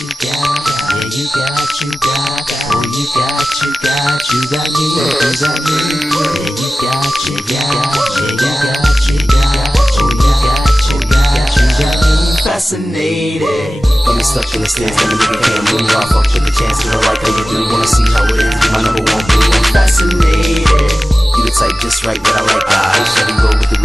you got, yeah, you got, you got, oh, you got, you got, you got me, you got me, yeah, you got, you got, yeah, you got, you got, you got, you got, you got me fascinated. Got me stuck in the stands, and the nigga can't move. I fuck with the chance, and I like how you do. Wanna see how it is, my number one boo. I'm Fascinated. You the type just right, but I like the eyes. Shut go with the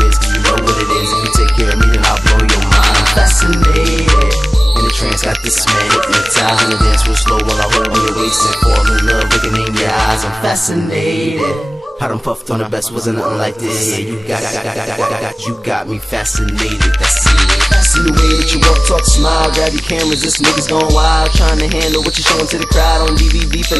risk, you know what it is. If you take care of me, then I'll blow your mind. Fascinated. In the trance, got this man hypnotized. In the dance real slow while I hold on your waist and fall in love, looking in your eyes. I'm Fascinated. I done puffed on the best, wasn't nothing like this. Yeah, you got, got, got, got, got, got, you got me fascinated. That's it. See the way that you walk, talk, smile, grab your cameras. This nigga's going wild, trying to handle what you're showing to the crowd on DVD for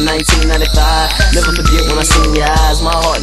1995. Never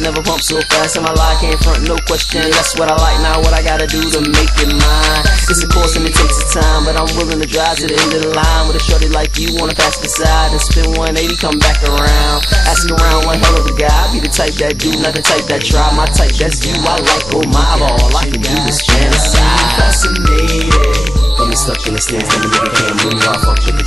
never pumped so fast, and my life can't front, no question. That's what I like now. What I gotta do to make it mine. It's a course and it takes time, but I'm willing to drive to the end of the line with a shorty like you. Wanna pass the side and spin 180, come back around. Ask around one hell of a guy. Be the type that do, not the type that try. My type that's you. I like oh my all I can do is genocide. Fascinated. Got me stuck in the stands, and the nigga can't move. I fuck with the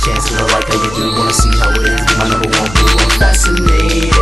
chance, and I like how you do. Wanna see how it is, my number one boo. I'm Fascinated.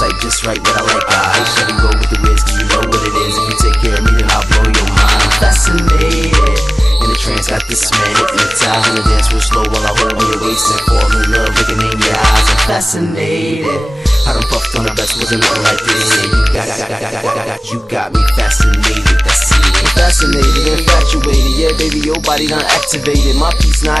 Type uh, just right, but I like the eyes. Shut go with the risk, you know what it is. If you take care of me, then I'll blow your mind. Fascinated. In the trance, got this man hypnotized. In the dance real slow while I hold on your waist and fall in love, looking in your eyes. I'm Fascinated. I done puffed on the best, wasn't nothing like this. You got, got, got, you got me fascinated. That's it. Fascinated, infatuated, yeah, baby, your body done activated. My piece now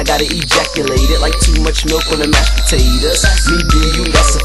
I gotta ejaculate it like too much milk on the mashed potatoes. Me do you, that's a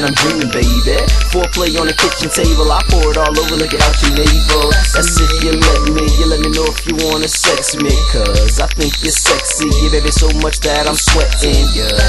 you me, I'm dreaming, baby. Foreplay on the kitchen table, I pour it all over, look it out your navel. That's if you let me, you let me know if you wanna sex me, cause I think you're sexy. Yeah, baby, so much that I'm sweating.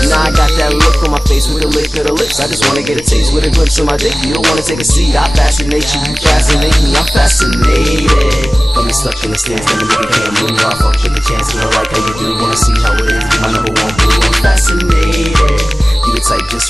Now I got that look on my face with the lick of the lips. I just wanna get a taste with a glimpse of my dick. You don't wanna take a seat, I fascinate you, you fascinate me, I'm fascinated. Got me stuck in the stands, and the nigga can't move. I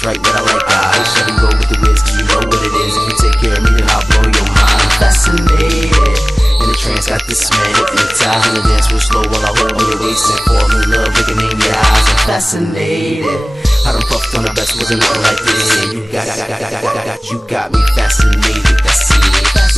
the just right, I like the eyes. Shut go with the risk, you know what it is. If you take care of me, then I'll blow your mind. Fascinated. In the trance, got this man hypnotized. In the dance real slow while I hold on your waist and fall in love, with looking in your eyes. I'm Fascinated. I done puffed on the best, wasn't nothing like this. You got, got, got, got, got, got, you got me fascinated. That's it.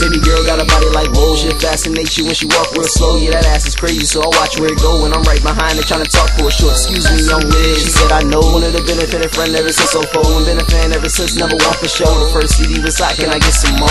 Baby girl got a body like Rose, shit fascinates you when she walk real slow. Yeah, that ass is crazy, so I watch where it go. And I'm right behind it, trying to talk for a short. Excuse me, young Liz. She said I know one of the benefited friend ever since 04 and been a fan ever since Never one for show. The first CD was hot, can I get some more?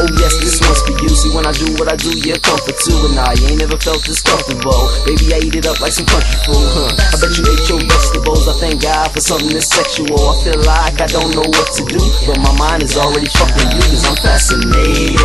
Oh yes, this one's for you. See when I do what I do, yeah, comfort too. And I ain't never felt this comfortable. Baby, I eat it up like some country food, huh? I bet you ate your vegetables. I thank God for something that's sexual. I feel like I don't know what to do, but my mind is already fucking you, cause I'm fascinated.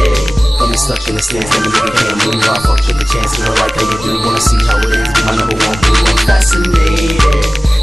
Got me stuck in the stands, and the nigga can't move. I fuck with the chance, and I like how you do. Wanna see how it is, my number one boo. I'm Fascinated.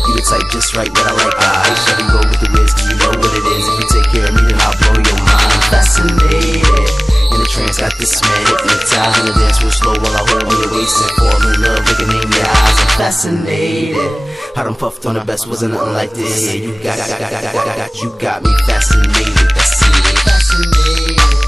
You the type just right, but I like the eyes. Shut go with the risk, you know what it is. If you take care of me, then I'll blow your mind. Fascinated. In the trance, got this man hypnotized. In the dance real slow while I hold on your waist and fall in love, looking in your eyes. I'm Fascinated. I done puffed on the best, wasn't nothing like this. Yeah, you got, got, got, got, got, got, you got me. Fascinated. Fascinated.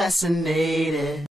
Fascinated.